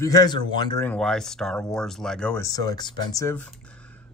If you guys are wondering why Star Wars Lego is so expensive,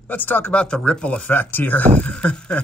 let's talk about the ripple effect here.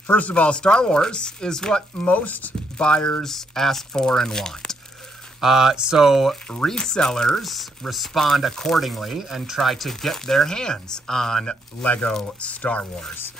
First of all, Star Wars is what most buyers ask for and want. Uh, so resellers respond accordingly and try to get their hands on Lego Star Wars,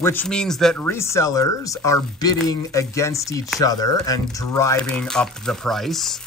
which means that resellers are bidding against each other and driving up the price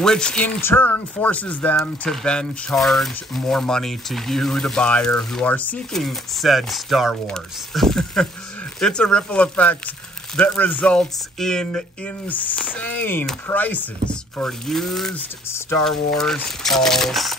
which in turn forces them to then charge more money to you, the buyer, who are seeking said Star Wars. it's a ripple effect that results in insane prices for used Star Wars halls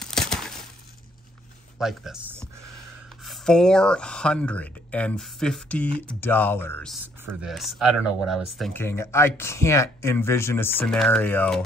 like this. $450 for this. I don't know what I was thinking. I can't envision a scenario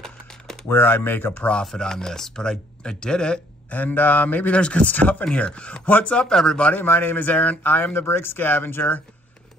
where I make a profit on this, but I, I did it. And uh, maybe there's good stuff in here. What's up, everybody? My name is Aaron. I am the Brick Scavenger.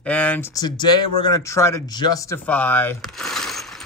And today we're going to try to justify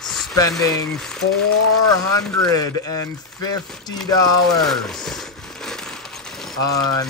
spending $450 on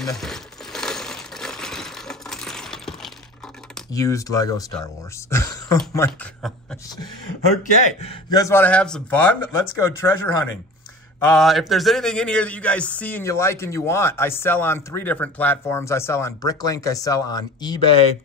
used Lego Star Wars. oh my gosh. Okay, you guys want to have some fun? Let's go treasure hunting. Uh, if there's anything in here that you guys see and you like and you want, I sell on three different platforms. I sell on Bricklink, I sell on eBay,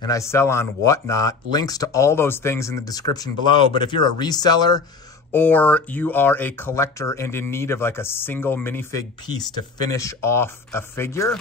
and I sell on Whatnot. Links to all those things in the description below. But if you're a reseller or you are a collector and in need of like a single minifig piece to finish off a figure,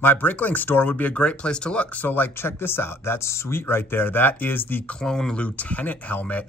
my Bricklink store would be a great place to look. So like, check this out. That's sweet right there. That is the clone lieutenant helmet.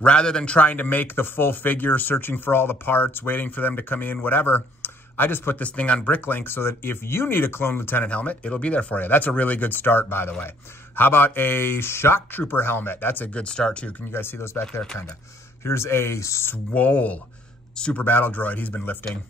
Rather than trying to make the full figure, searching for all the parts, waiting for them to come in, whatever, I just put this thing on Bricklink so that if you need a clone lieutenant helmet, it'll be there for you. That's a really good start, by the way. How about a shock trooper helmet? That's a good start too. Can you guys see those back there? Kind of. Here's a swole super battle droid he's been lifting.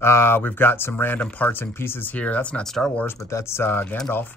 Uh, we've got some random parts and pieces here. That's not Star Wars, but that's uh, Gandalf.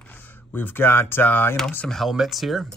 We've got, uh, you know, some helmets here.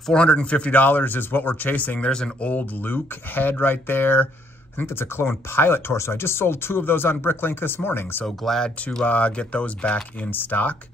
$450 is what we're chasing. There's an old Luke head right there. I think that's a clone pilot torso. I just sold two of those on Bricklink this morning, so glad to uh, get those back in stock.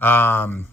Um,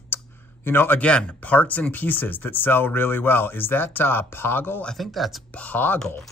you know, again, parts and pieces that sell really well. Is that uh, Poggle? I think that's Poggle.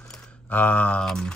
Um,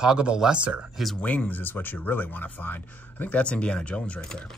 Poggle the Lesser. His wings is what you really want to find. I think that's Indiana Jones right there.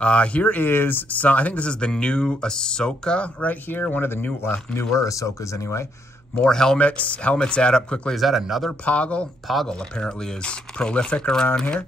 Uh, here is some, I think this is the new Ahsoka right here. One of the new, uh, newer Ahsokas anyway. More helmets. Helmets add up quickly. Is that another Poggle? Poggle apparently is prolific around here.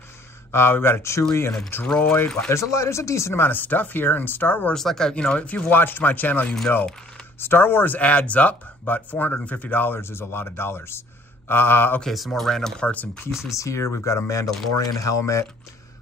Uh, we've got a Chewie and a droid. There's a lot, there's a decent amount of stuff here. And Star Wars, like I, you know, if you've watched my channel, you know, Star Wars adds up, but $450 is a lot of dollars. Uh, okay, some more random parts and pieces here. We've got a Mandalorian helmet.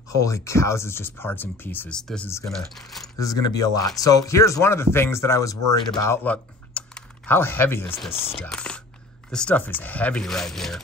Holy cows, it's just parts and pieces. This is gonna, this is gonna be a lot. So here's one of the things that I was worried about. Look, how heavy is this stuff? This stuff is heavy right here.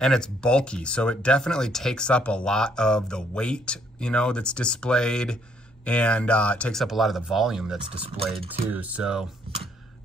And it's bulky, so it definitely takes up a lot of the weight, you know, that's displayed. And uh, it takes up a lot of the volume that's displayed too. So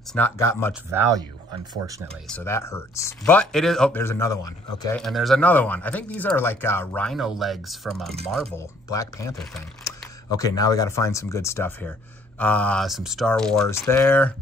it's not got much value unfortunately. So that hurts. But it is, oh, there's another one. Okay. And there's another one. I think these are like uh, rhino legs from a Marvel Black Panther thing. Okay. Now we got to find some good stuff here. Uh, some Star Wars there.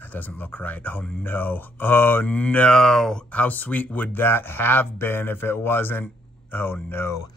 That doesn't look right. Oh no. Oh no. How sweet would that have been if it wasn't? Oh no.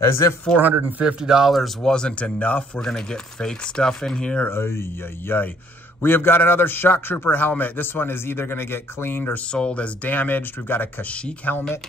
As if $450 wasn't enough, we're going to get fake stuff in here. Ay, ay, ay. We have got another Shock Trooper helmet. This one is either going to get cleaned or sold as damaged. We've got a Kashyyyk helmet.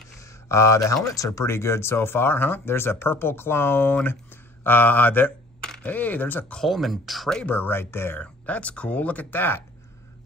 Uh, the helmets are pretty good so far, huh? There's a purple clone. Uh, there, hey, there's a Coleman Trebor right there. That's cool. Look at that.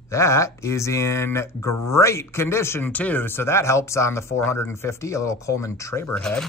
That is in great condition too. So that helps on the 450, a little Coleman Trebor head.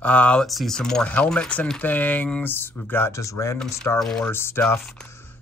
Uh, let's see some more helmets and things. We've got just random Star Wars stuff.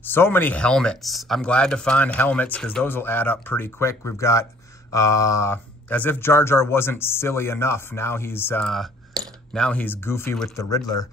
So many helmets. I'm glad to find helmets because those will add up pretty quick. We've got, uh, as if Jar Jar wasn't silly enough. Now he's, uh, now he's goofy with the Riddler.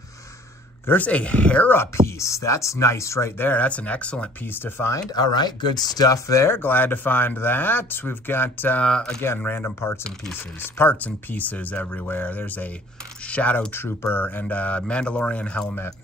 There's a Hera piece. That's nice right there. That's an excellent piece to find. All right, good stuff there. Glad to find that. We've got, uh, again, random parts and pieces. Parts and pieces everywhere. There's a Shadow Trooper and a Mandalorian helmet.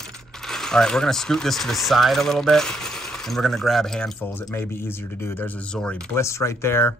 All right, we're to scoot this to the side a little bit, and we're to grab handfuls. It may be easier to do. There's a Zorii Bliss right there.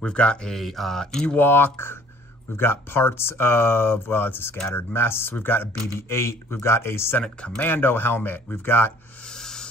We've got a uh, Ewok We've got parts of, well, it's a scattered mess. We've got a BB-8. We've got a Senate Commando helmet. We've got,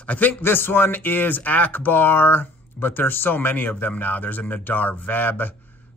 I think this one is Ackbar, but there's so many of them now. There's a Nahdar Vebb.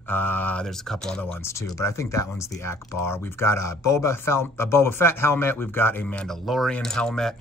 Uh, there's a couple other ones too, but I think that one's the Ackbar. We've got a Boba, Fel a Boba Fett helmet. We've got a Mandalorian helmet.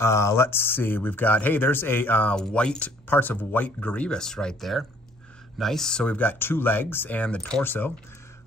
Uh, let's see. We've got, hey, there's a uh, white, parts of white Grievous right there. Nice. So we've got two legs and the torso.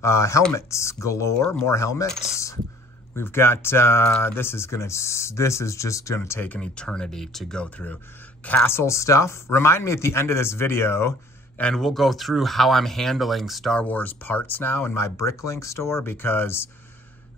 Uh, helmets galore, more helmets. We've got, uh, this is gonna, this is just gonna take an eternity to go through. Castle stuff. Remind me at the end of this video and we'll go through how I'm handling Star Wars parts now in my Bricklink store because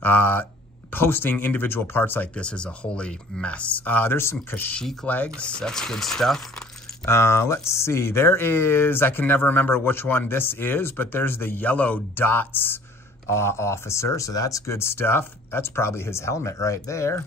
uh, posting individual parts like this is a holy mess. Uh, there's some Kashyyyk legs. That's good stuff. Uh, let's see. There is, I can never remember which one this is, but there's the yellow dots uh, officer. So that's good stuff. That's probably his helmet right there.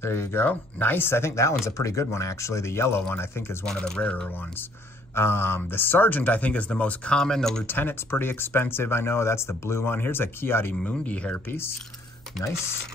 There you go. Nice. I think that one's a pretty good one, actually. The yellow one, I think, is one of the rarer ones. Um, the sergeant, I think, is the most common. The lieutenant's pretty expensive. I know that's the blue one. Here's a Ki-Adi-Mundi hairpiece. Nice.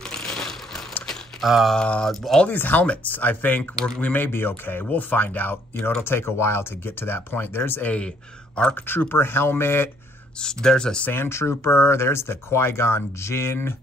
Uh, all these helmets, I think we may be okay. We'll find out. You know, it'll take a while to get to that point. There's a ARC Trooper helmet. There's a Sand Trooper. There's the Qui-Gon Jinn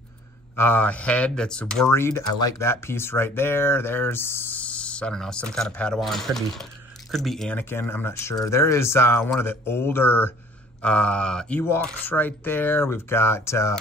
uh, head that's worried. I like that piece right there. There's, I don't know, some kind of Padawan. Could be, could be Anakin. I'm not sure. There is uh, one of the older uh, Ewoks right there. We've got, uh,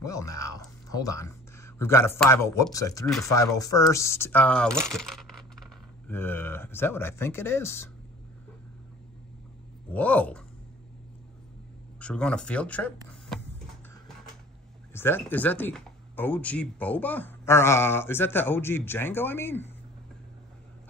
well now, hold on. We've got a 5 whoops, I threw the 5 first. Uh, look at, uh, is that what I think it is? Whoa. Should we go on a field trip? Is that, is that the OG Boba? Or, uh, is that the OG Jango, I mean?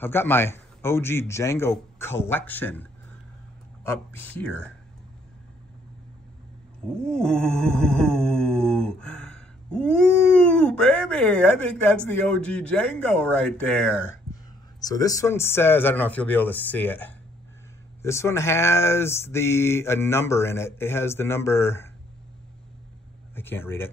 I've got my OG Jango collection up here. Ooh. Ooh, baby. I think that's the OG Jango right there. So this one says, I don't know if you'll be able to see it. This one has the a number in it. It has the number, I can't read it.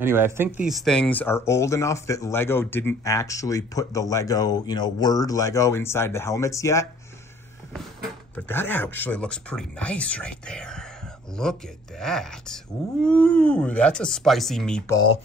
Anyway, I think these things are old enough that Lego didn't actually put the Lego, you know, word Lego inside the helmets yet. But that actually looks pretty nice right there. Look at that. Ooh, that's a spicy meatball.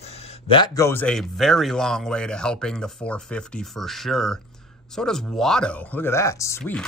That goes a very long way to helping the 450 for sure. So does Watto. Look at that. Sweet.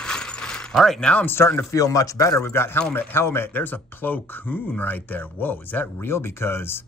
All right, now I'm starting to feel much better. We've got helmet, helmet. There's a Plo Koon right there. Whoa, is that real? Because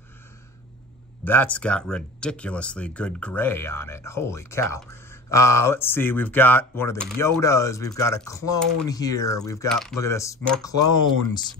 that's got ridiculously good gray on it. Holy cow. Uh, let's see, we've got one of the Yodas. We've got a clone here. We've got, look at this, more clones.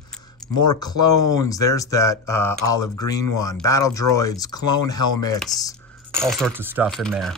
More clones. There's that uh, olive green one. Battle droids, clone helmets, all sorts of stuff in there.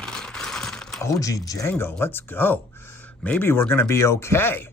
OG Jango, let's go. Maybe we're going to be okay.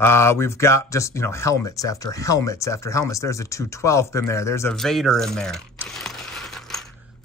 Uh, we've got just, you know, helmets after helmets after helmets. There's a 212th in there. There's a Vader in there.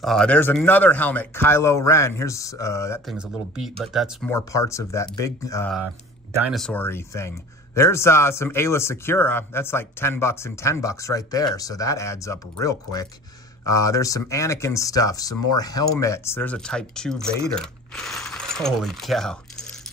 Uh, there's another helmet, Kylo Ren. Here's, uh, that thing's a little beat, but that's more parts of that big uh, dinosaur-y thing. There's uh, some Aayla Secura. That's like 10 bucks and 10 bucks right there. So that adds up real quick. Uh, there's some Anakin stuff, some more helmets. There's a Type 2 Vader. Holy cow.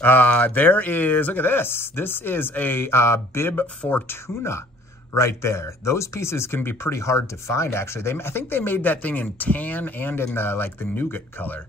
Uh, there is, look at this. This is a uh, Bib Fortuna right there. Those pieces can be pretty hard to find, actually. They, I think they made that thing in tan and in uh, like the nougat color.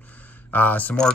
Uh, some more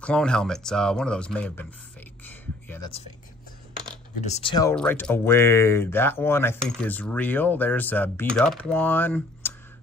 clone helmets. Uh, one of those may have been fake. Yeah, that's fake. You can just tell right away. That one I think is real. There's a beat up one.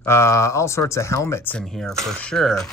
Uh, all sorts of helmets in here for sure.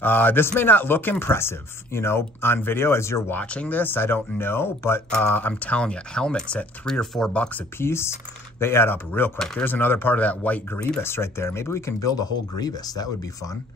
Uh, this may not look impressive, you know, on video as you're watching this. I don't know, but uh, I'm telling you, helmets at three or four bucks a piece, they add up real quick. There's another part of that white Grievous right there. Maybe we can build a whole Grievous. That would be fun.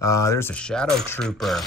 Uh, there's a Shadow Trooper.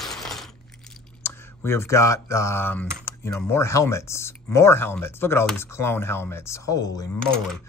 We have got, um, you know, more helmets. More helmets. Look at all these clone helmets. Holy moly.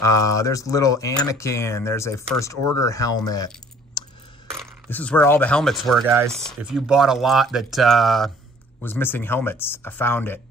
Uh, there's little Anakin. There's a First Order helmet. This is where all the helmets were, guys. If you bought a lot that uh, was missing helmets, I found it.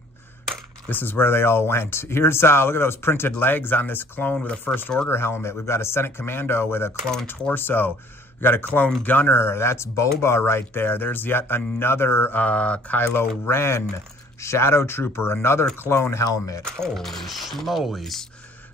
This is where they all went. Here's, uh, look at those printed legs on this clone with a First Order helmet. We've got a Senate Commando with a clone torso. We've got a clone gunner. That's Boba right there. There's yet another uh, Kylo Ren. Shadow Trooper, another clone helmet. Holy schmolies.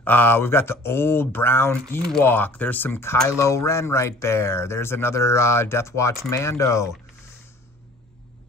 Uh, we've got the old brown Ewok. There's some Kylo Ren right there. There's another uh, Death Watch Mando.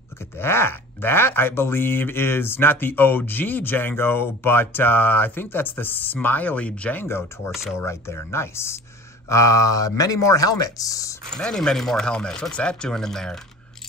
Look at that. That, I believe, is not the OG Jango, but uh, I think that's the smiley Jango torso right there. Nice. Uh, many more helmets. Many, many more helmets. What's that doing in there?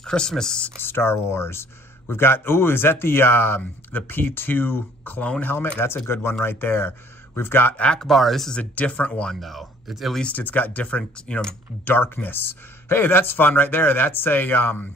Christmas Star Wars. We've got, ooh, is that the um, the P2 clone helmet? That's a good one right there. We've got Ackbar. This is a different one, though. It, at least it's got different, you know, darkness. Hey, that's fun right there. That's a, um,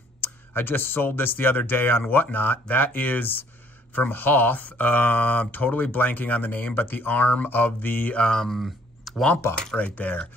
I just sold this the other day on Whatnot. That is from Hoth. Uh, totally blanking on the name, but the arm of the um, Wampa right there.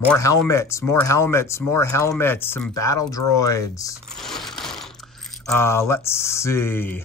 More helmets, more helmets, more helmets, some battle droids. Uh, let's see.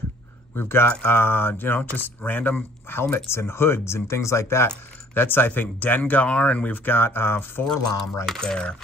We've got, uh, you know, just random helmets and hoods and things like that. That's, I think, Dengar, and we've got uh, 4-LOM right there.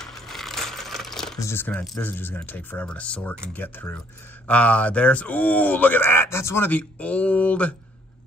This is just gonna, this is just gonna take forever to sort and get through. Uh, there's, ooh, look at that. That's one of the old,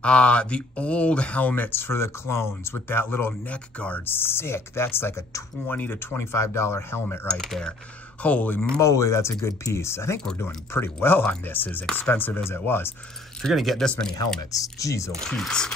uh, the old helmets for the clones with that little neck guard. Sick. That's like a 20 to $25 helmet right there. Holy moly, that's a good piece. I think we're doing pretty well on this, as expensive as it was. If you're going to get this many helmets, geez, oh, Pete's.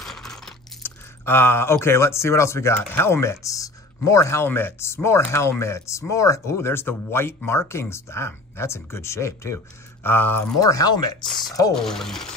Uh, okay, let's see what else we got. Helmets. More helmets. More helmets. More. Oh, there's the white markings. Damn, that's in good shape, too. Uh, more helmets. Holy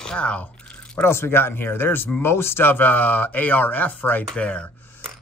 cow. What else we got in here? There's most of uh, ARF right there.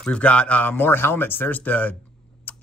We've got uh, more helmets. There's the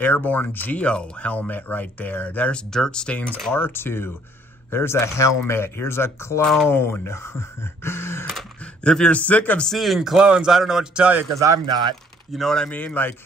Airborne Geo helmet right there. There's Dirt Stains R2. There's a helmet. Here's a clone. if you're sick of seeing clones, I don't know what to tell you because I'm not. You know what I mean? Like,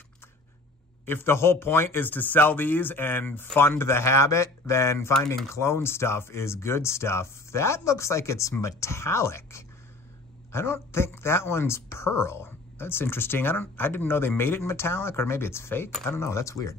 if the whole point is to sell these and fund the habit, then finding clone stuff is good stuff. That looks like it's metallic. I don't think that one's pearl. That's interesting. I don't. I didn't know they made it in metallic, or maybe it's fake. I don't know. That's weird.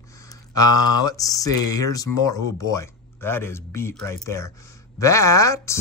Uh, let's see. Here's more. Oh boy, that is beat right there. That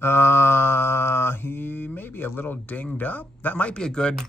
uh, he may be a little dinged up. That might be a good.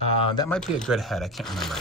Uh, that might be a good head. I can't remember.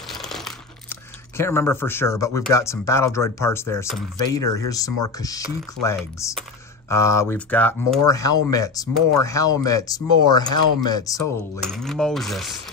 Can't remember for sure, but we've got some battle droid parts there. Some Vader. Here's some more Kashyyyk legs. Uh, we've got more helmets, more helmets, more helmets. Holy Moses.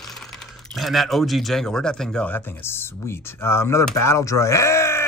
Man, that OG Jango, where'd that thing go? That thing is sweet. Um, another battle droid. Hey,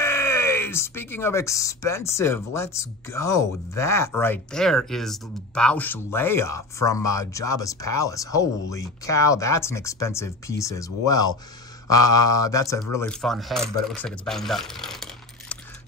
speaking of expensive, let's go. That right there is Boushh Leia from uh, Jabba's Palace. Holy cow, that's an expensive piece as well. Uh, that's a really fun head, but it looks like it's banged up.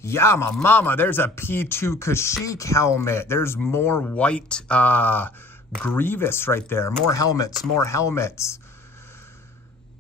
Yama mama, there's a P2 Kashyyyk helmet. There's more white uh, Grievous right there. More helmets, more helmets.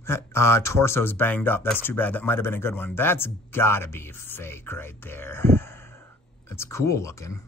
That uh, torso's banged up. That's too bad. That might have been a good one. That's gotta be fake right there. It's cool looking.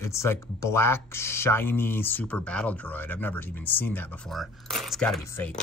It's like black, shiny super battle droid. I've never even seen that before. It's gotta be fake.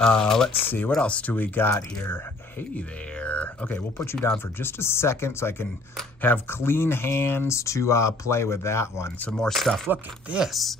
Uh, let's see, what else do we got here? Hey there. Okay, we'll put you down for just a second so I can have clean hands to uh, play with that one. Some more stuff. Look at this.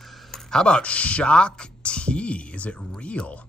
How about Shaak Ti? Is it real?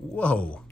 Whoa.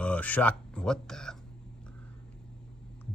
Uh, Shaak, what the?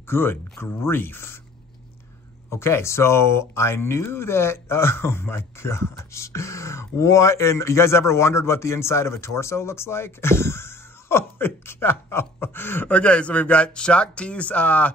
Good grief. Okay, so I knew that, oh my gosh. What, and you guys ever wondered what the inside of a torso looks like? Holy cow. Okay, so we've got Shaak Ti's uh,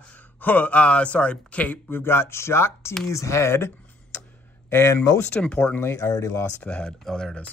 uh, sorry, cape. We've got Shaak Ti's head. And most importantly, I already lost the head. Oh, there it is.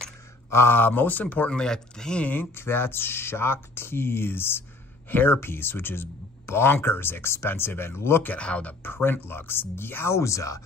Uh, most importantly, I think that's Shaak Ti's hairpiece, which is bonkers expensive. And look at how the print looks. Yowza.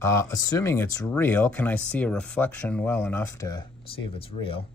Uh, assuming it's real, can I see a reflection well enough to see if it's real?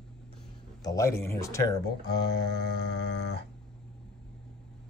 The lighting in here is terrible. Uh,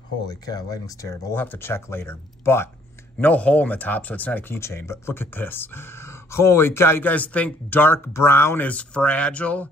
holy cow, lighting's terrible. We'll have to check later. But no hole in the top, so it's not a keychain. But look at this. Holy cow, you guys think dark brown is fragile?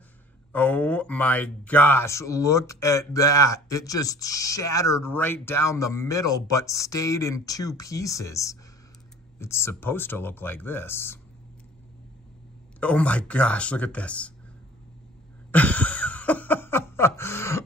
Oh my gosh, look at that. It just shattered right down the middle, but stayed in two pieces. It's supposed to look like this. Oh my gosh, look at this. I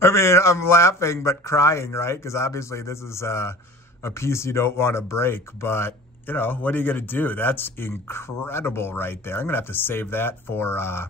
mean, I'm laughing but crying, right? Because obviously this is a, a piece you don't want to break, but you know, what are you going to do? That's incredible right there. I'm going to have to save that for uh,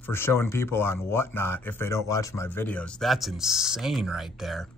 for showing people on Whatnot if they don't watch my videos. That's insane right there.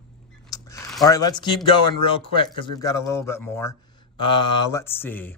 All right, let's keep going real quick because we've got a little bit more. Uh, let's see.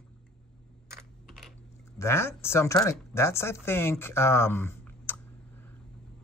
That, so I'm trying to, that's, I think, um,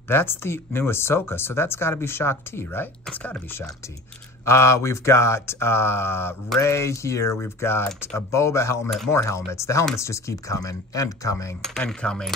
that's the new Ahsoka. So that's got to be Shaak Ti, right? That's got to be Shaak Ti. Uh, we've got uh, Rey here. We've got a Boba helmet. More helmets. The helmets just keep coming and coming and coming.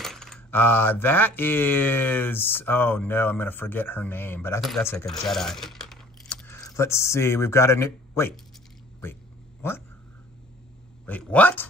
Uh, that is... Oh, no. I'm going to forget her name. But I think that's like a Jedi. Let's see. We've got a new... Wait. Wait. What? Wait, what?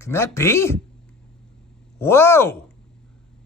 Can that be? Whoa!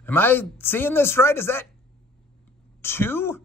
Am I seeing this right? Is that two?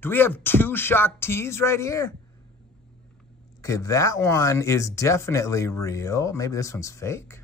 Do we have two Shaak Tis right here? Okay, that one is definitely real. Maybe this one's fake.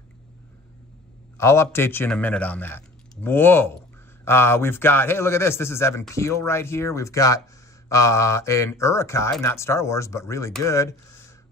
I'll update you in a minute on that. Whoa. Uh, we've got, hey, look at this. This is Even Piell right here. We've got uh, an Uruk-hai, not Star Wars, but really good.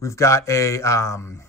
We've got a... Um,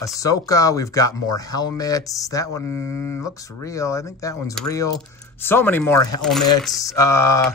Ahsoka. We've got more helmets. That one looks real. I think that one's real. So many more helmets. Uh,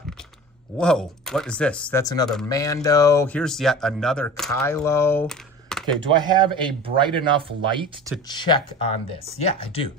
whoa, what is this? That's another Mando. Here's yet another Kylo. Okay, do I have a bright enough light to check on this? Yeah, I do.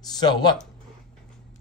So look,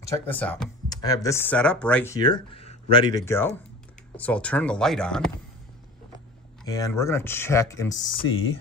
check this out. I have this set up right here, ready to go. So I'll turn the light on and we're gonna check and see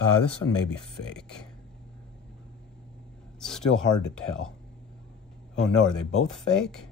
uh, this one may be fake. It's still hard to tell. Oh no, are they both fake?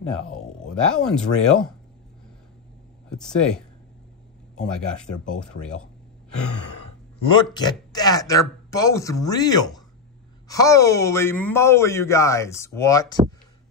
No, that one's real. Let's see. Oh my gosh, they're both real. Look at that. They're both real. Holy moly, you guys. What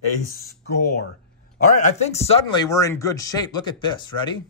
a score. All right, I think suddenly we're in good shape. Look at this. Ready?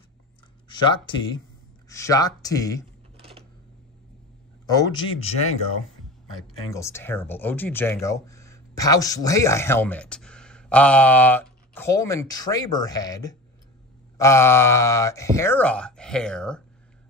Shaak Ti, Shaak Ti, OG Jango. my angle's terrible, OG Jango, Boushh Leia helmet, uh, Coleman Trebor head, uh, Hera hair.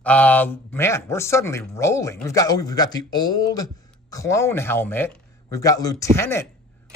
Uh, man, we're suddenly rolling. We've got, oh, we've got the old clone helmet. We've got Lieutenant.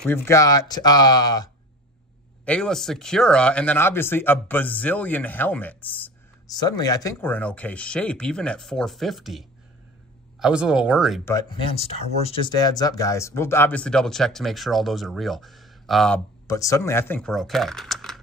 We've got, uh, Aayla Secura, and then obviously a bazillion helmets. Suddenly, I think we're in okay shape, even at 450. I was a little worried, but man, Star Wars just adds up, guys. We'll obviously double check to make sure all those are real. Uh, but suddenly I think we're okay.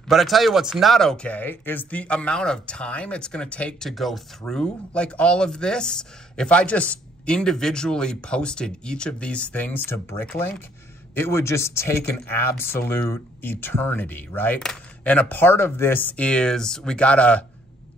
But I tell you what's not okay is the amount of time it's going to take to go through like all of this. If I just individually posted each of these things to Bricklink, it would just take an absolute eternity, right? And a part of this is we got to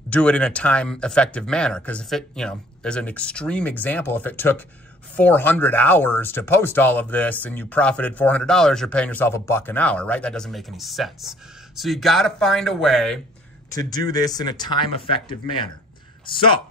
do it in a time effective manner because if it, you know, as an extreme example, if it took 400 hours to post all of this and you profited $400, you're paying yourself a buck an hour, right? That doesn't make any sense. So you got to find a way to do this in a time effective manner. So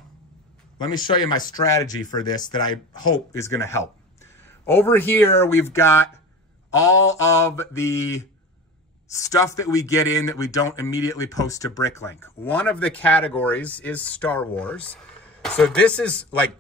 let me show you my strategy for this that I hope is going to help. Over here, we've got all of the stuff that we get in that we don't immediately post to Bricklink. One of the categories is Star Wars. So this is like,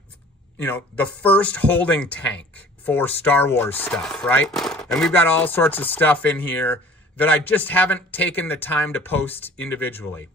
you know, the first holding tank for Star Wars stuff, right? And we've got all sorts of stuff in here that I just haven't taken the time to post individually.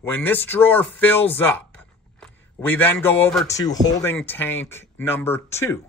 When this drawer fills up, we then go over to holding tank number two.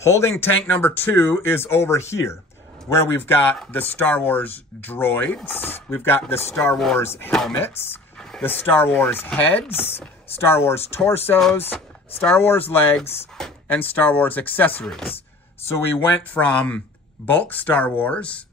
Holding tank number two is over here where we've got the Star Wars droids, we've got the Star Wars helmets, the Star Wars heads, Star Wars torsos, Star Wars legs, and Star Wars accessories. So we went from bulk Star Wars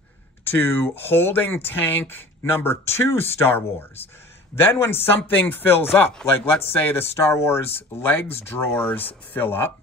to holding tank number two Star Wars. Then when something fills up, like let's say the Star Wars legs drawers fill up,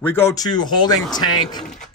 we go to holding tank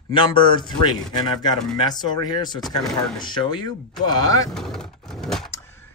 number three. And I've got a mess over here, so it's kind of hard to show you, but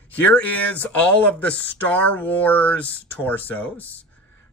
here is all of the Star Wars torsos.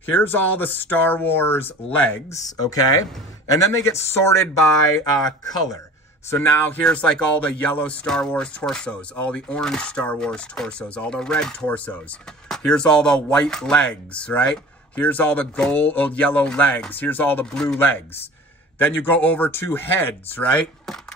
Here's all the Star Wars legs, okay? And then they get sorted by uh, color. So now here's like all the yellow Star Wars torsos, all the orange Star Wars torsos, all the red torsos. Here's all the white legs, right? Here's all the gold, oh, yellow legs. Here's all the blue legs. Then you go over to heads, right?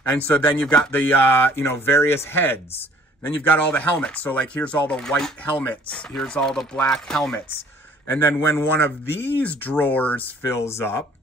And so then you've got the, uh, you know, various heads. Then you've got all the helmets. So like, here's all the white helmets. Here's all the black helmets. And then when one of these drawers fills up,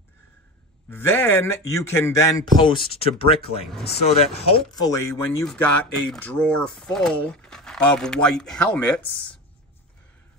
then you can then post to Bricklink so that hopefully when you've got a drawer full of white helmets,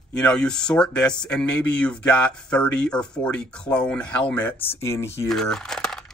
you know, you sort this and maybe you've got 30 or 40 clone helmets in here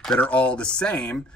that are all the same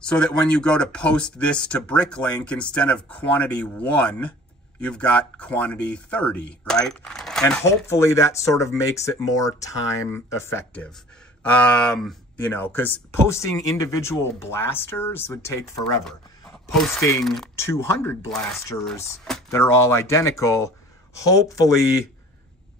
so that when you go to post this to Bricklink, instead of quantity one, you've got quantity 30, right? And hopefully that sort of makes it more time effective. Um, you know, because posting individual blasters would take forever. Posting 200 blasters that are all identical hopefully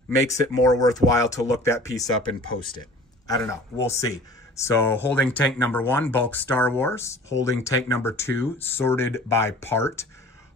makes it more worthwhile to look that piece up and post it. I don't know. We'll see. So holding tank number one, bulk Star Wars. Holding tank number two, sorted by part.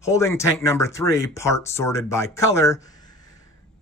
Holding tank number three, part sorted by color.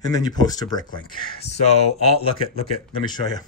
And then you post to Bricklink. So all, look at, look at, let me show you.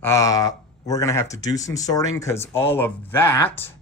Uh, we're gonna have to do some sorting because all of that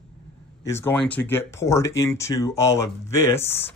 is going to get poured into all of this,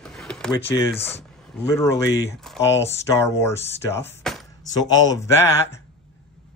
which is literally all Star Wars stuff. So all of that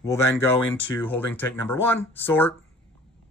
will then go into holding tank number one, sort,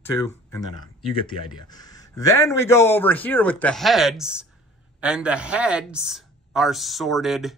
two, and then on. You get the idea. Then we go over here with the heads, and the heads are sorted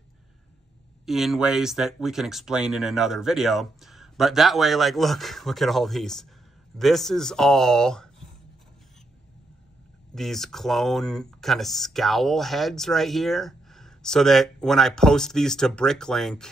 in ways that we can explain in another video. But that way, like, look, look at all these. This is all these clone kind of scowl heads right here so that when I post these to Bricklink,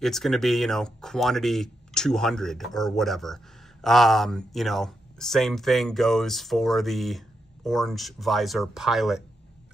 it's going to be, you know, quantity 200 or whatever. Um, you know, same thing goes for the orange visor pilot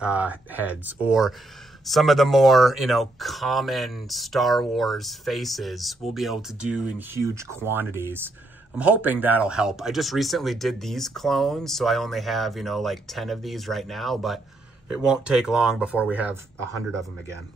uh, heads or some of the more, you know, common Star Wars faces we'll be able to do in huge quantities. I'm hoping that'll help. I just recently did these clones, so I only have, you know, like 10 of these right now, but it won't take long before we have a hundred of them again.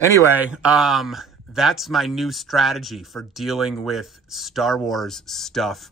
Anyway, um, that's my new strategy for dealing with Star Wars stuff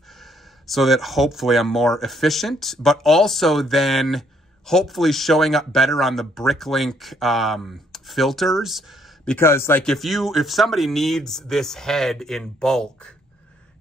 so that hopefully I'm more efficient, but also then hopefully showing up better on the Bricklink um, filters. Because like if you, if somebody needs this head in bulk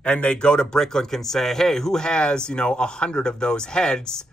and they go to Bricklink and say, hey, who has, you know, a hundred of those heads?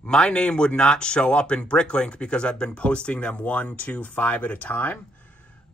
my name would not show up in Bricklink because I've been posting them one, two, five at a time.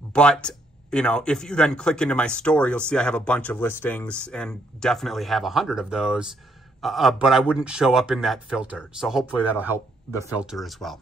But, you know, if you then click into my store, you'll see I have a bunch of listings and definitely have a hundred of those. Uh, uh, but I wouldn't show up in that filter. So hopefully that'll help the filter as well.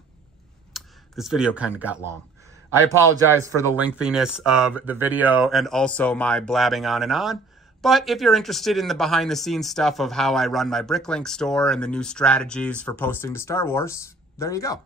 This video kind of got long. I apologize for the lengthiness of the video and also my blabbing on and on. But if you're interested in the behind the scenes stuff of how I run my Bricklink store and the new strategies for posting to Star Wars, there you go.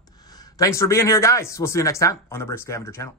Thanks for being here, guys. We'll see you next time on the Brick Scavenger channel.